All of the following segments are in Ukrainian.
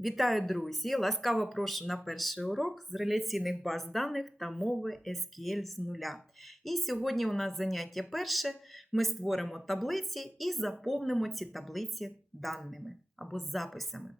Вітаю, друзі! Ласкаво прошу на перший урок з реляційних баз даних та мови SQL з нуля. І сьогодні у нас заняття перше. Ми створимо таблиці і заповнимо ці таблиці даними або записами.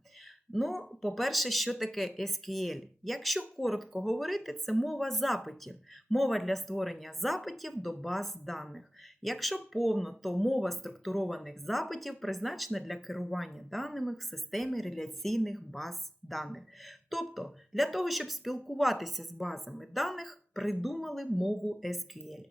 Ну, по-перше, що таке SQL? Якщо коротко говорити, це мова запитів, мова для створення запитів до баз даних. Якщо повно, то мова структурованих запитів призначена для керування даними в системі реляційних баз даних. Тобто, для того, щоб спілкуватися з базами даних, придумали мову SQL.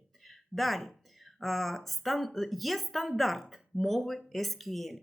Далі, є стандарт мови SQL.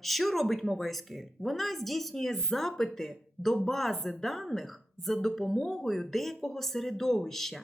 Що робить мова SQL? Вона здійснює запити до бази даних за допомогою деякого середовища,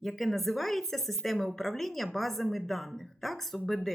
яке називається системи управління базами даних, так, СУБД.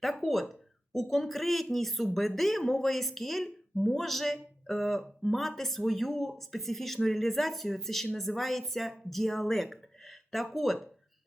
Так от, у конкретній СУБД мова SQL може е, мати свою специфічну реалізацію, це ще називається діалект. Так от,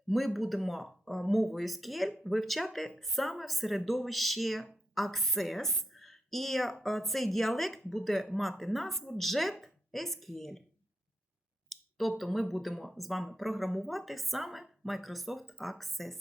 ми будемо е, мову SQL вивчати саме в середовищі Access, і е, цей діалект буде мати назву JET SQL. Тобто ми будемо з вами програмувати саме Microsoft Access.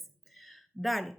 Далі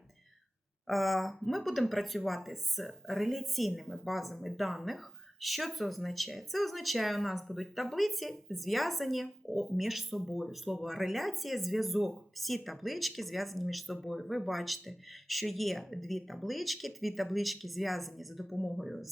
е, ми будемо працювати з реляційними базами даних. Що це означає? Це означає, у нас будуть таблиці зв'язані між собою. Слово реляція, зв'язок. Всі таблички зв'язані між собою. Ви бачите, що є дві таблички, дві таблички зв'язані за допомогою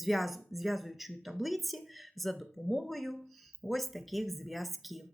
зв'язуючої таблиці, за допомогою ось таких зв'язків.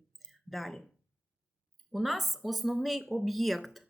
Далі. У нас основний об'єкт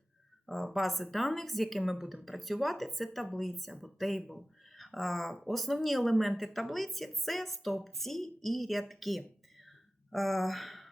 бази даних, з яким ми будемо працювати, це таблиця або тейбл. Основні елементи таблиці це стовпці і рядки.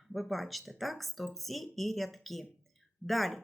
Ви бачите, так, стовпці і рядки. Далі.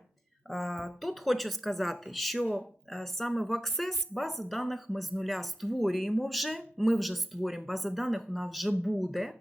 Тут хочу сказати, що е, саме в Access базу даних ми з нуля створюємо вже. Ми вже створюємо, база даних у нас вже буде.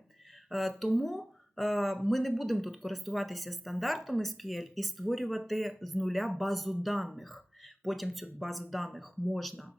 Е, тому е, ми не будемо тут користуватися стандартом SQL і створювати з нуля базу даних. Потім цю базу даних можна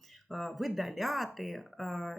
видаляти,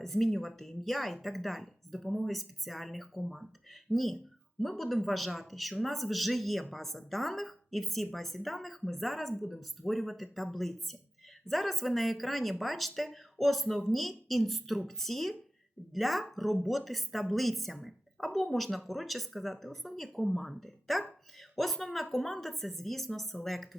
змінювати ім'я і так далі з допомогою спеціальних команд. Ні, ми будемо вважати, що в нас вже є база даних, і в цій базі даних ми зараз будемо створювати таблиці. Зараз ви на екрані бачите основні інструкції для роботи з таблицями. Або, можна коротше сказати, основні команди. Так? Основна команда це, звісно, Select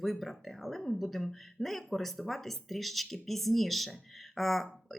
вибрати, але ми будемо нею користуватись трішечки пізніше.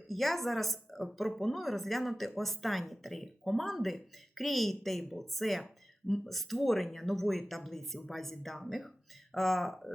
Я зараз е, пропоную розглянути останні три команди. Create Table це створення нової таблиці в базі даних.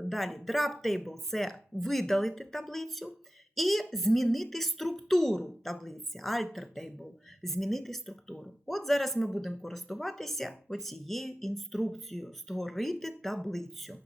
Далі Drop Table це видалити таблицю. І змінити структуру таблиці, Alter Table, змінити структуру. От зараз ми будемо користуватися оцією інструкцією створити таблицю.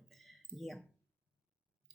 Є.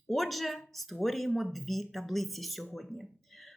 Отже, створюємо дві таблиці сьогодні.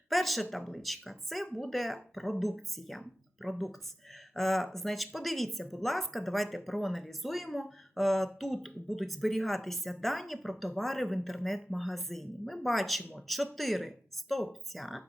Перша табличка це буде продукція. Продукц. Е, значить, подивіться, будь ласка, давайте проаналізуємо. Е, тут будуть зберігатися дані про товари в інтернет-магазині. Ми бачимо 4 стовпця.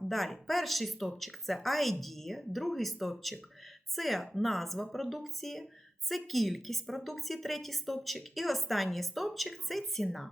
Далі, перший стовпчик це ID, другий стовпчик це назва продукції, це кількість продукції, третій стовпчик, і останній стовпчик це ціна.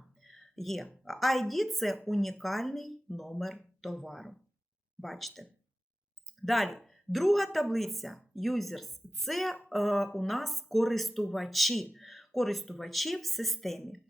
Є. ID це унікальний номер товару. Бачите. Далі. Друга таблиця users це е, у нас користувачі, користувачі в системі.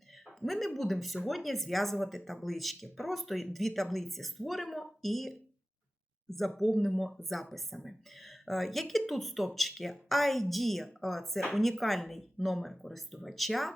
Ми не будемо сьогодні зв'язувати таблички. Просто дві таблиці створимо і заповнимо записами. Е, які тут стопчики? ID е, це унікальний номер користувача.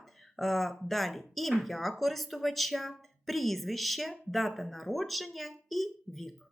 Далі ім'я користувача, прізвище, дата народження і вік.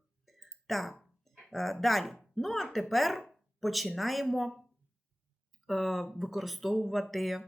Так, далі. Ну, а тепер починаємо використовувати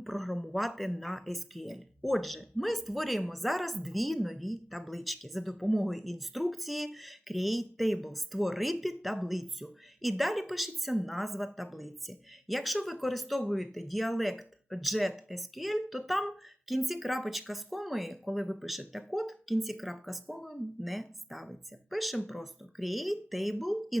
програмувати на SQL. Отже, ми створюємо зараз дві нові таблички за допомогою інструкції Create Table створити таблицю. І далі пишеться назва таблиці. Якщо використовуєте діалект JET SQL, то там в кінці крапочка з комою, коли ви пишете код, в кінці крапка з комою не ставиться. Пишемо просто Create Table і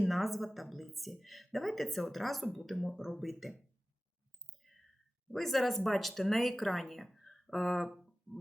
назва таблиці. Давайте це одразу будемо робити. Ви зараз бачите на екрані е,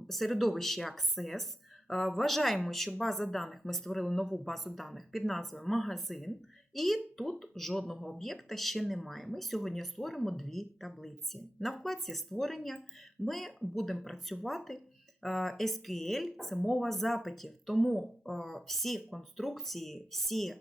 середовище Access. Е, Вважаємо, що база даних ми створили нову базу даних під назвою Магазин, і тут жодного об'єкта ще немає. Ми сьогодні створимо дві таблиці. На вкладці створення ми будемо працювати. е, SQL це мова запитів, тому е, всі конструкції, всі е,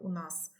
у нас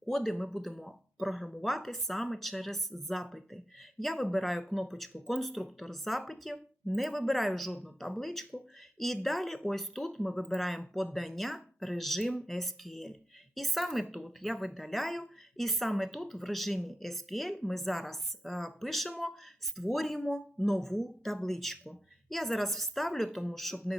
коди ми будемо програмувати саме через запити. Я вибираю кнопочку Конструктор запитів, не вибираю жодну табличку. І далі, ось тут ми вибираємо подання режим SQL. І саме тут я видаляю, і саме тут в режимі SQL ми зараз е, пишемо, створюємо нову табличку. Я зараз вставлю, тому щоб не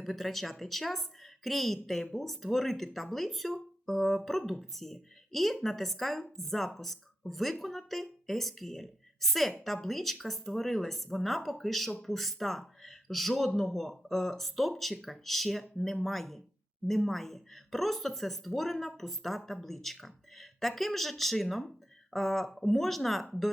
витрачати час, Create Table, створити таблицю е, продукції і натискаю Запуск. Виконати SQL. Все, табличка створилась, вона поки що пуста. Жодного е, стопчика ще немає. Немає. Просто це створена пуста табличка. Таким же чином е, можна, до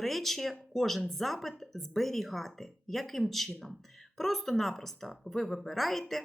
речі, кожен запит зберігати. Яким чином? Просто-напросто ви вибираєте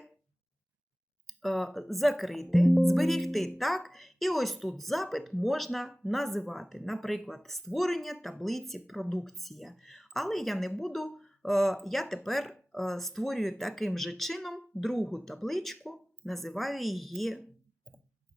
е, закрити, зберігти так. І ось тут запит можна називати, наприклад, створення таблиці продукція. Але я не буду, е, я тепер створюю таким же чином другу табличку, називаю її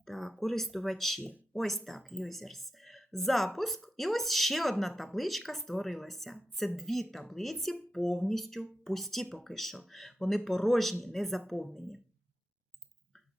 так, користувачі. Ось так, users. Запуск. І ось ще одна табличка створилася. Це дві таблиці повністю пусті поки що. Вони порожні, не заповнені.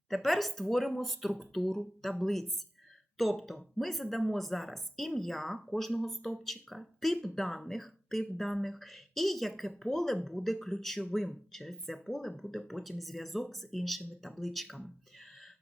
Тепер створимо структуру таблиць. Тобто ми задамо зараз ім'я кожного стовпчика, тип даних, тип даних і яке поле буде ключовим. Через це поле буде потім зв'язок з іншими табличками.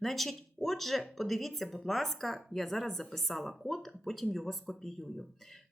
Значить, отже, подивіться, будь ласка, я зараз записала код, а потім його скопіюю.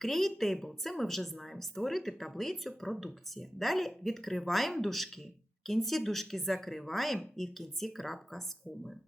Create Table це ми вже знаємо. Створити таблицю продукція. Далі відкриваємо дужки. В кінці дужки закриваємо і в кінці крапка з комою.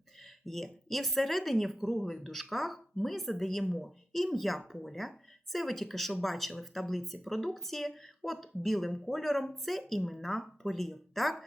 Є. І всередині в круглих дужках ми задаємо ім'я поля. Це ви тільки що бачили в таблиці продукції. От білим кольором це імена полів. Так?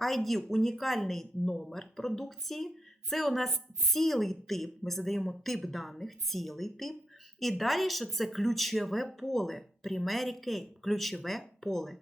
ID унікальний номер продукції. Це у нас цілий тип. Ми задаємо тип даних, цілий тип. І далі, що це ключове поле, primary key, ключове поле.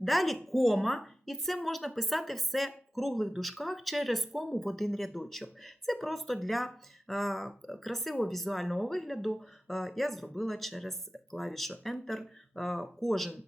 Далі кома, і це можна писати все в круглих дужках через кому в один рядочок. Це просто для е, красивого візуального вигляду е, я зробила через клавішу Enter. Е, кожен,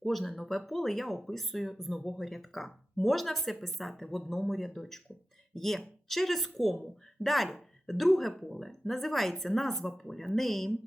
кожне нове поле я описую з нового рядка. Можна все писати в одному рядочку. Є через кому. Далі, друге поле називається назва поля name.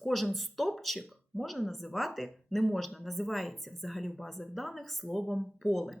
Кожен стопчик можна називати, не можна, називається взагалі в базах даних словом поле.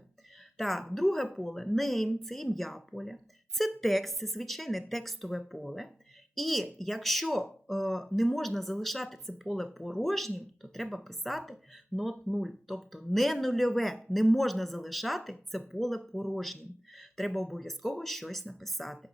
Так, друге поле name це ім'я поля. Це текст, це звичайне текстове поле. І якщо е, не можна залишати це поле порожнім, то треба писати not 0. Тобто не нульове, не можна залишати це поле порожнім. Треба обов'язково щось написати.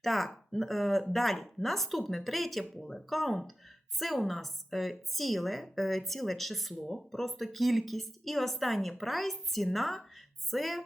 Так, е, далі, наступне третє поле count. Це у нас е, ціле, е, ціле число, просто кількість. І останнє прайс, ціна це,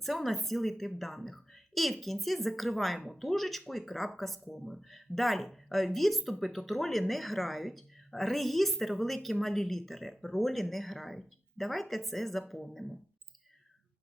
це у нас цілий тип даних. І в кінці закриваємо дужечку і крапка з комою. Далі, е, відступи тут ролі не грають. Регістр, великі малі літери ролі не грають. Давайте це заповнимо.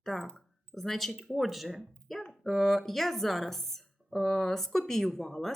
Так, значить, отже, я, е, я зараз скопіювала,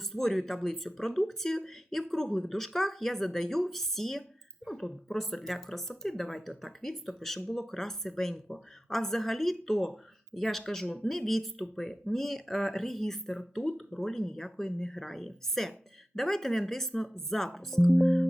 створюю таблицю продукцію, і в круглих дужках я задаю всі. Ну, тут просто для красоти, давайте отак відступи, щоб було красивенько. А взагалі, то я ж кажу, ні відступи, ні е, регістр тут ролі ніякої не грає. Все. Давайте натисну запуск.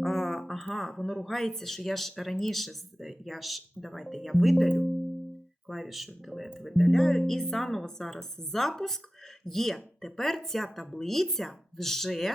А, ага, воно ругається, що я ж раніше, я ж, давайте я видалю. Клавішу Delete видаляю і заново зараз запуск є. Тепер ця таблиця вже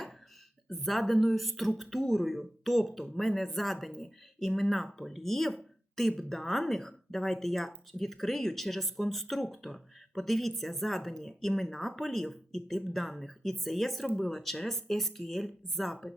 з заданою структурою. Тобто в мене задані імена полів, тип даних. Давайте я відкрию через конструктор. Подивіться, задані імена полів і тип даних. І це я зробила через SQL запит.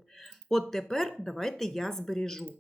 От тепер давайте я збережу.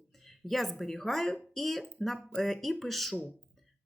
Я зберігаю і, е, і пишу.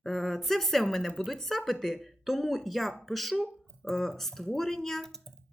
Е, Це все в мене будуть запити, тому я пишу е, створення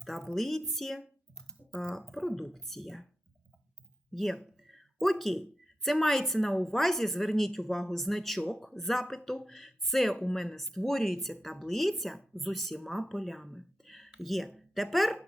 таблиці е, продукція. Є. Окей. Це мається на увазі, зверніть увагу, значок запиту. Це у мене створюється таблиця з усіма полями. Є. Тепер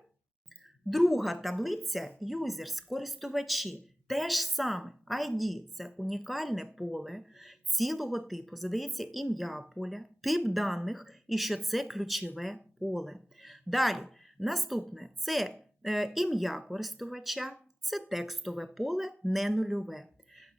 друга таблиця users, користувачі. Те ж саме ID це унікальне поле цілого типу. Задається ім'я поля, тип даних і що це ключове поле. Далі, наступне це е, ім'я користувача, це текстове поле, не нульове.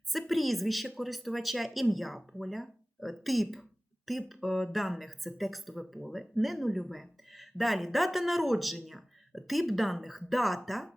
Це прізвище користувача, ім'я поля, е, тип, тип е, даних це текстове поле, не нульове. Далі дата народження, тип даних дата.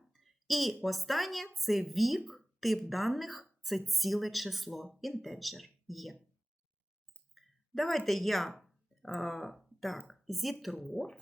І останнє це вік, тип даних це ціле число, інтеджер є. Давайте я а, так, зітру,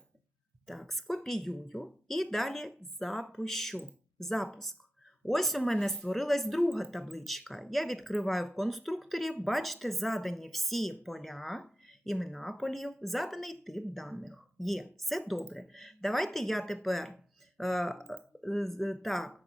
так, скопіюю і далі запущу. Запуск. Ось у мене створилась друга табличка. Я відкриваю в конструкторі, бачите, задані всі поля, імена полів, заданий тип даних. Є, все добре. Давайте я тепер е, е, так,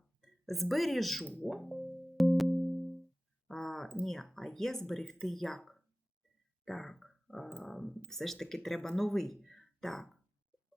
збережу. А, ні, а є зберегти як? Так, а, все ж таки треба новий. Так,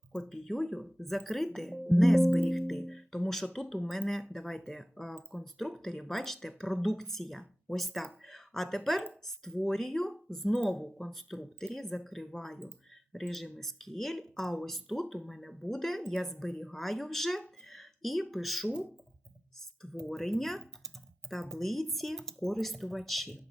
копіюю, закрити, не зберігти. Тому що тут у мене, давайте в конструкторі, бачите, продукція. Ось так. А тепер створюю знову в конструкторі, закриваю режим SQL, а ось тут у мене буде, я зберігаю вже і пишу створення таблиці користувачі.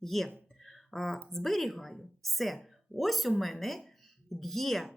Є. Зберігаю. Все. Ось у мене є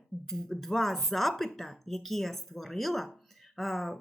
два запита, які я створила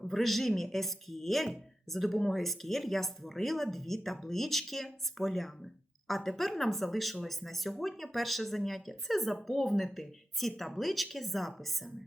в режимі SQL. За допомогою SQL я створила дві таблички з полями. А тепер нам залишилось на сьогодні перше заняття це заповнити ці таблички записами.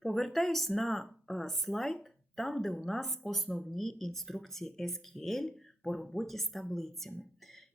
Повертаюсь на е, слайд, там, де у нас основні інструкції SQL по роботі з таблицями.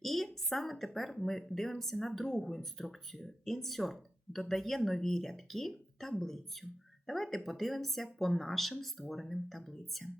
І саме тепер ми дивимося на другу інструкцію. Insert додає нові рядки в таблицю. Давайте подивимося по нашим створеним таблицям.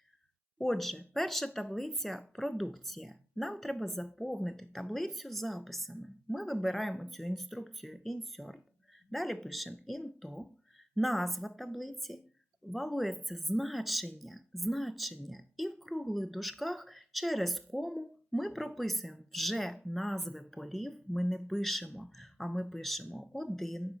Отже, перша таблиця продукція. Нам треба заповнити таблицю записами. Ми вибираємо цю інструкцію Insert. Далі пишемо into, назва таблиці, валує це значення, значення, і в круглих дужках через кому ми прописуємо вже назви полів, ми не пишемо, а ми пишемо 1,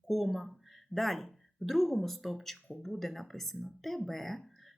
кома. Далі в другому стовпчику буде написано ТБ,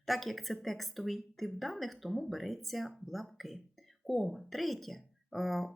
так як це текстовий тип даних, тому береться в лапки. Кома, третє, е,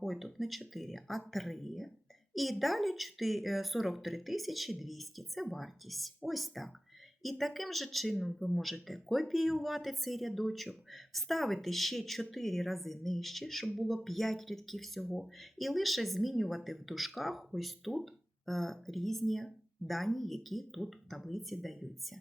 ой, тут не 4, а 3. І далі 43 200 це вартість. Ось так. І таким же чином ви можете копіювати цей рядочок, вставити ще 4 рази нижче, щоб було 5 рядків всього, і лише змінювати в дужках ось тут е, різні дані, які тут в таблиці даються.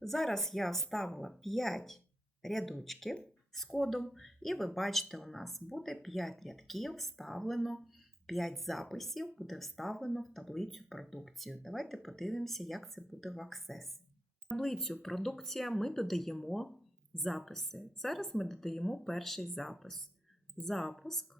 Зараз я вставила 5 рядочків з кодом, і ви бачите, у нас буде 5 рядків вставлено, 5 записів буде вставлено в таблицю продукцію. Давайте подивимося, як це буде в Access. В таблицю продукція ми додаємо записи. Зараз ми додаємо перший запис. Запуск.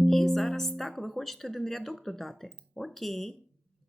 І зараз так, ви хочете один рядок додати? Окей.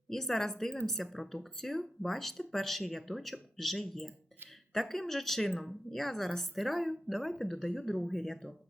І зараз дивимося продукцію. Бачите, перший рядочок вже є. Таким же чином, я зараз стираю, давайте додаю другий рядок.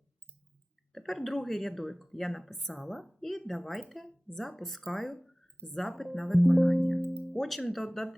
Тепер другий рядок я написала і давайте запускаю запит на виконання. Хочемо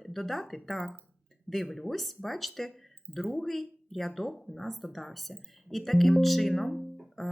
додати? Так. Дивлюсь, бачите, другий рядок у нас додався. І таким чином, е,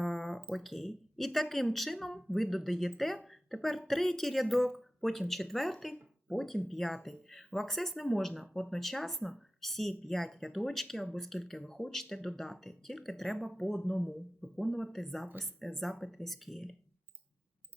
окей, і таким чином ви додаєте тепер третій рядок, потім четвертий, потім п'ятий. В Access не можна одночасно всі 5 рядочків або скільки ви хочете додати. Тільки треба по одному виконувати запис, е, запит SQL.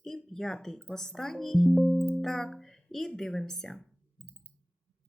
І п'ятий останній. Так, і дивимося.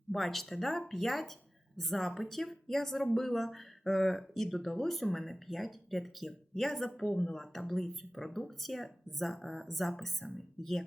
Бачите, да? 5 запитів я зробила, е, і додалось у мене 5 рядків. Я заповнила таблицю продукція за е, записами. Є.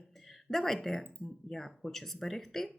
Давайте я хочу зберегти.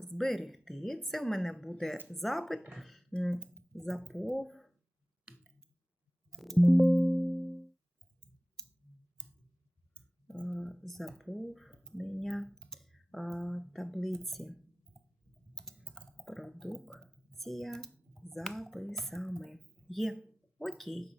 Зберегти. Це в мене буде запит. Запов. Заповнення таблиці продукція записами. Є. Окей.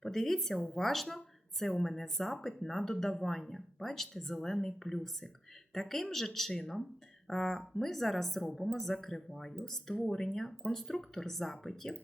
Подивіться уважно, це у мене запит на додавання. Бачите, зелений плюсик. Таким же чином ми зараз зробимо, закриваю, створення, конструктор запитів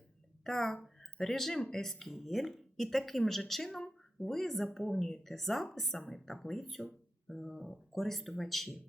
та режим SQL. І таким же чином ви заповнюєте записами таблицю е, користувачів.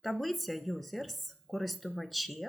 Таблиця Users, користувачі.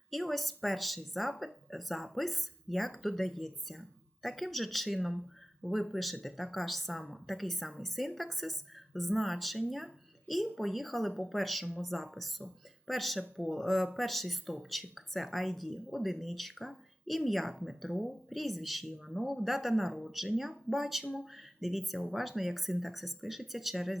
І ось перший запит, запис, як додається. Таким же чином ви пишете така ж сама, такий самий синтаксис, значення, і поїхали по першому запису. Перше пол, е, перший стовпчик це ID одиничка, ім'я Дмитро, прізвище Іванов, дата народження. Бачимо. Дивіться уважно, як синтаксис пишеться через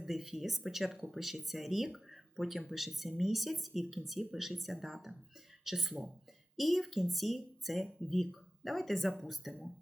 дефіс. Спочатку пишеться рік, потім пишеться місяць і в кінці пишеться дата, число. І в кінці це вік. Давайте запустимо.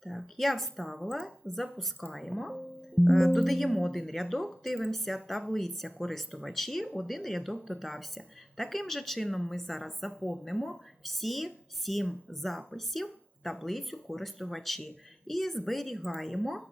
Так, я вставила, запускаємо. Е, Додаємо один рядок, дивимося, таблиця користувачі, один рядок додався. Таким же чином ми зараз заповнимо всі сім записів в таблицю користувачі і зберігаємо.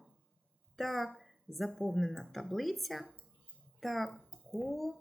Так, заповнена таблиця. Так, ко...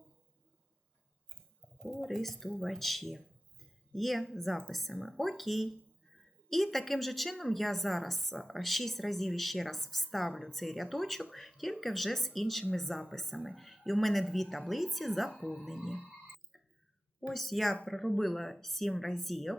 користувачі. Є записами. Окей. І таким же чином я зараз 6 разів ще раз вставлю цей рядочок, тільки вже з іншими записами. І у мене дві таблиці заповнені. Ось я проробила 7 разів,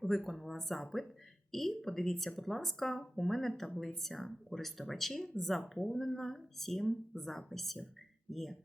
виконала запит. І подивіться, будь ласка, у мене таблиця користувачі заповнена 7 записів. Є.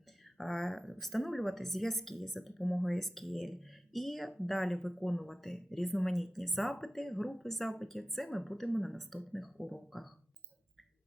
Встановлювати зв'язки за допомогою SQL і далі виконувати різноманітні запити, групи запитів. Це ми будемо на наступних уроках.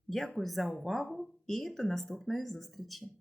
Дякую за увагу і до наступної зустрічі!